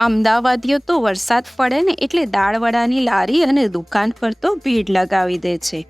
અમદાવાદીઓ તો વરસાદ પડે ને એટલે દાળવડાની લારી અને દુકાન પર તો ભીડ લગાવી દે છે.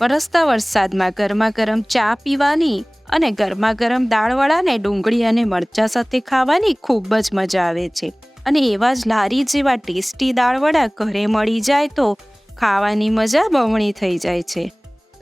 વરસતા વરસાદમાં ગરમા ગરમ ચા પીવાની અને ગરમા ગરમ દાળવડાને ડુંગળી અને મરચા સાથે ખાવાની ખૂબ જ મજા આવે છે. અને એવા જ લારી જેવા ટેસ્ટી દાળવડા ઘરે મળી જાય તો ખાવાની મજા બમણી થઈ જાય છે.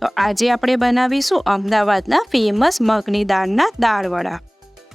તો આજે આપણે બનાવીશું અમદાવાદના ફેમસ મગની દાળના દાળવડા.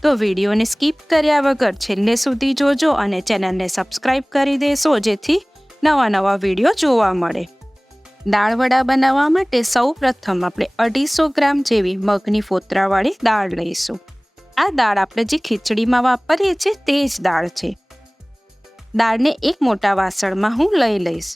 તો વિડીયોને સ્કીપ કર્યા વગર છેલ્લે સુધી જોજો અને ચેનલને સબસ્ક્રાઇબ કરી દેશો, જેથી નવા નવા વીડિયો જોવા મળે. દાળવડા બનાવવા માટે સૌ પ્રથમ આપણે અઢીસો ગ્રામ જેવી મગની ફોતરાવાળી દાળ લઈશું. આ દાળ આપણે જે ખીચડીમાં વાપરીએ છીએ તે જ દાળ છે. દાળને એક મોટા વાસણમાં હું લઈ લઈશ.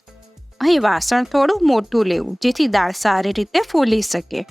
અહીં વાસણ થોડું મોટું લેવું, જેથી દાળ સારી રીતે ફૂલી શકે.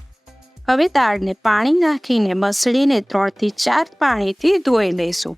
હવે દાળને પાણી નાખીને મસળીને ત્રણથી ચાર પાણીથી ધોઈ લઈશું.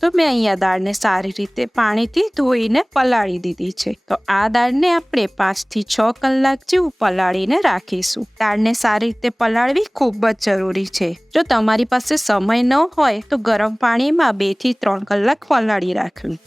તો મેં અહીંયા દાળને સારી રીતે પાણીથી ધોઈને પલાળી દીધી છે. તો આ દાળને આપણે પાંચથી છ કલાક જેવું પલાળીને રાખીશું. દાળને સારી રીતે પલાળવી ખૂબ જ જરૂરી છે. જો તમારી પાસે સમય ન હોય તો ગરમ પાણીમાં બેથી ત્રણ કલાક પલાળી રાખવી.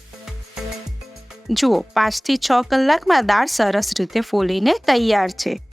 જુઓ, પાંચથી છ કલાકમાં દાળ સરસ રીતે ફૂલીને તૈયાર છે.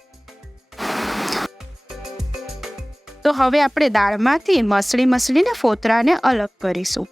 તો હવે આપણે દાળમાંથી મસળી મસળીને ફોતરાને અલગ કરીશું.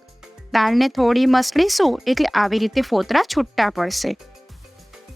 દાળને થોડી મસળીશું એટલે આવી રીતે ફોતરા છૂટા પડશે.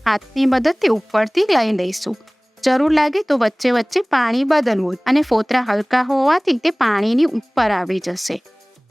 હાથની મદદથી ઉપરથી લઈ લઈશું. જરૂર લાગે તો વચ્ચે વચ્ચે પાણી બદલવું અને ફોતરા હલકા હોવાથી તે પાણીની ઉપર આવી જશે.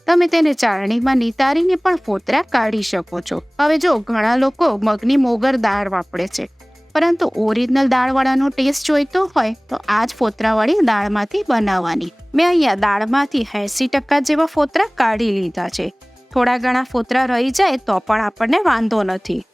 તમે તેને ચાળણીમાં નિતારીને પણ ફોતરા કાઢી શકો છો. હવે જો ઘણા લોકો મગની મોગર દાળ વાપરે છે પરંતુ ઓરિજિનલ દાળવાળાનો ટેસ્ટ જોઈતો હોય તો આ જ ફોતરાવાળી દાળમાંથી બનાવવાની. મેં અહીંયા દાળમાંથી એંસી ટકા જેવા ફોતરા કાઢી લીધા છે. થોડા ઘણા ફોતરા રહી જાય તો પણ આપણને વાંધો નથી.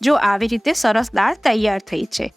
જો આવી રીતે સરસ દાળ તૈયાર થઈ છે.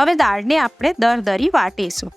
હવે દાળને આપણે દરદરી વાટીશું.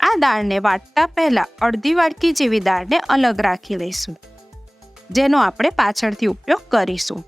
આ દાળને વાટતા પહેલાં અડધી વાટકી જેવી દાળને અલગ રાખી લઈશું. જેનો આપણે પાછળથી ઉપયોગ કરીશું.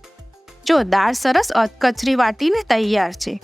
જો દાળ સરસ અધકચરી વાટીને તૈયાર છે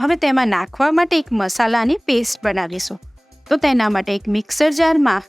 હવે તેમાં નાખવા માટે એક મસાલાની પેસ્ટ બનાવીશું. તો તેના માટે એક મિક્સર જારમાં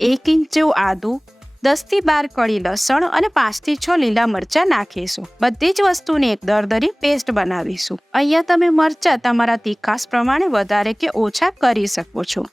એક ઇંચ જેવું આદું, દસથી બાર કળી લસણ અને પાંચથી છ લીલા મરચાં નાખીશું. બધી જ વસ્તુની એક દરદરી પેસ્ટ બનાવીશું. અહીંયા તમે મરચાં તમારા તીખાસ પ્રમાણે વધારે કે ઓછા કરી શકો છો.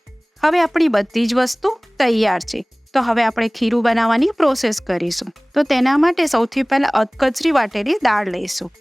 હવે આપણી બધી જ વસ્તુ તૈયાર છે. તો હવે આપણે ખીરું બનાવવાની પ્રોસેસ કરીશું. તો તેના માટે સૌથી પહેલાં અધકચરી વાટેલી દાળ લઈશું.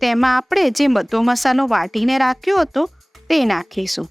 તેમાં આપણે જે બધો મસાલો વાટીને રાખ્યો હતો, તે નાખીશું.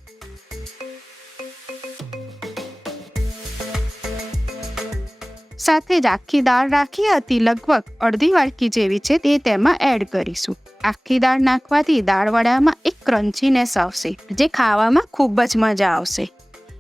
સાથે જ આખી દાળ રાખી હતી લગભગ અડધી વાટકી જેવી છે તે તેમાં એડ કરીશું. આખી દાળ નાખવાથી દાળવડામાં એક ક્રન્ચીનેસ આવશે, જે ખાવામાં ખૂબ જ મજા આવશે.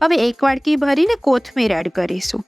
હવે એક વાટકી ભરીને કોથમીર એડ કરીશું.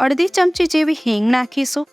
અડધી ચમચી જેવી હિંગ નાખીશું.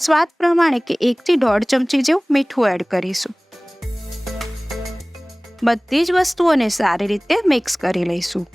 સ્વાદ પ્રમાણે કે એકથી દોઢ ચમચી જેવું મીઠું એડ કરીશું. બધી જ વસ્તુઓને સારી રીતે મિક્સ કરી લઈશું.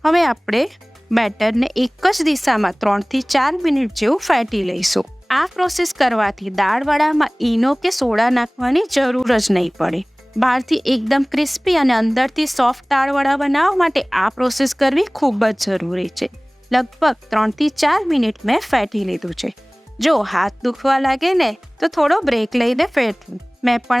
હવે આપણે બેટરને એક જ દિશામાં ત્રણથી ચાર મિનિટ જેવું ફેટી લઈશું. આ પ્રોસેસ કરવાથી દાળવડામાં ઈનો કે સોડા નાખવાની જરૂર જ નહીં પડે. બહારથી એકદમ ક્રિસ્પી અને અંદરથી સોફ્ટ દાળવડા બનાવવા માટે આ પ્રોસેસ કરવી ખૂબ જ જરૂરી છે. લગભગ ત્રણથી ચાર મિનિટ મેં ફેટી લીધું છે. જો હાથ દુખવા લાગે ને, તો થોડો બ્રેક લઈને ફેરવું મેં પણ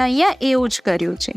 અહીંયા એવું જ કર્યું છે.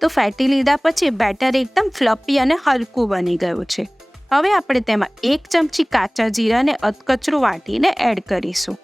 તો ફેટી લીધા પછી બેટર એકદમ ફ્લપી અને હલકું બની ગયું છે. હવે આપણે તેમાં એક ચમચી કાચા જીરાને અધકચરું વાટીને એડ કરીશું.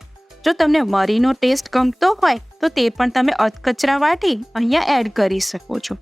જો તમને મરીનો ટેસ્ટ ગમતો હોય, તો તે પણ તમે અધકચરા વાટી અહીંયા એડ કરી શકો છો.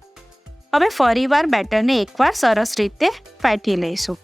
હવે ફરીવાર બેટરને એકવાર સરસ રીતે ફેટી લઈશું.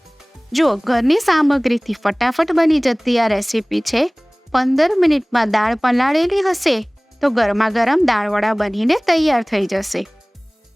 જો ઘરની સામગ્રીથી ફટાફટ બની જતી આ રેસીપી છે, પંદર મિનિટમાં દાળ પલાળેલી હશે, તો ગરમા ગરમ દાળવડા બનીને તૈયાર થઈ જશે.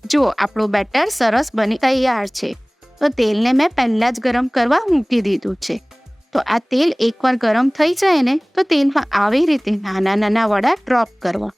જો આપણું બેટર સરસ બની તૈયાર છે, તો તેલને મેં પહેલાં જ ગરમ કરવા મૂકી દીધું છે. તો આ તેલ એકવાર ગરમ થઈ જાય ને, તો તેલમાં આવી રીતે નાના નાના વડા ડ્રોપ કરવા.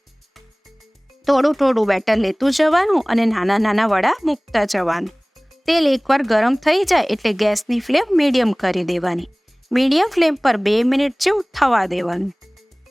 થોડું થોડું બેટર લેતું જવાનું અને નાના નાના વડા મૂકતા જવાનું. તેલ એકવાર ગરમ થઈ જાય એટલે ગેસની ફ્લેમ મીડિયમ કરી દેવાની. મીડિયમ ફ્લેમ પર બે મિનિટ જેવું થવા દેવાનું.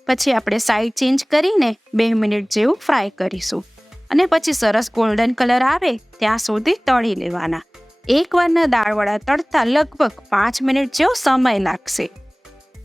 પછી આપણે સાઈડ ચેન્જ કરીને બે મિનિટ જેવું ફ્રાય કરીશું. અને પછી સરસ ગોલ્ડન કલર આવે ત્યાં સુધી તળી લેવાના. એકવારના દાળવડા તળતા લગભગ પાંચ મિનિટ જેવો સમય લાગશે.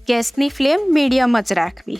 ગેસની ફ્લેમ મીડિયમ જ રાખવી.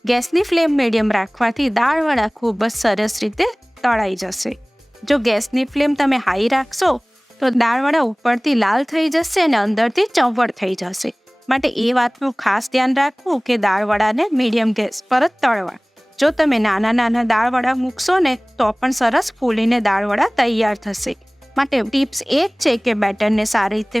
ગેસની ફ્લેમ મીડિયમ રાખવાથી દાળવડા ખૂબ જ સરસ રીતે તળાઈ જશે. જો ગેસની ફ્લેમ તમે હાઈ રાખશો તો દાળવડા ઉપરથી લાલ થઈ જશે અને અંદરથી ચવડ થઈ જશે. માટે એ વાતનું ખાસ ધ્યાન રાખવું કે દાળવડાને મીડિયમ ગેસ પર જ તળવા. જો તમે નાના નાના દાળવડા મૂકશો ને તો પણ સરસ ફૂલીને દાળવડા તૈયાર થશે. માટે ટિપ્સ એ જ છે કે બેટરને સારી રીતે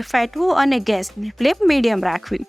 ફેટવું અને ગેસની ફ્લેમ મીડિયમ રાખવી.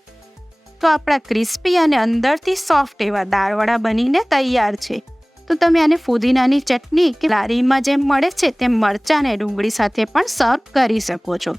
તો આપણા ક્રિસ્પી અને અંદરથી સોફ્ટ એવા દાળવડા બનીને તૈયાર છે. તો તમે આને ફુદીનાની ચટણી કે લારીમાં જેમ મળે છે તેમ મરચાં અને ડુંગળી સાથે પણ સર્વ કરી શકો છો.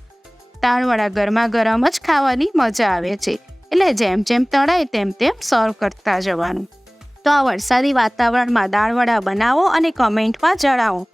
દાળવડા ગરમા ગરમ જ ખાવાની મજા આવે છે. એટલે જેમ જેમ તળાય તેમ તેમ સર્વ કરતા જવાનું. તો આ વરસાદી વાતાવરણમાં દાળવડા બનાવો અને કમેન્ટમાં જણાવો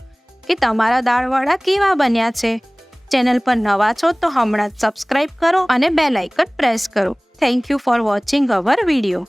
કે તમારા દાળવડા કેવા બન્યા છે? ચેનલ પર નવા છો તો હમણાં જ સબસ્ક્રાઈબ કરો અને બેલ આઇકન પ્રેસ કરો. Thank you for watching our video.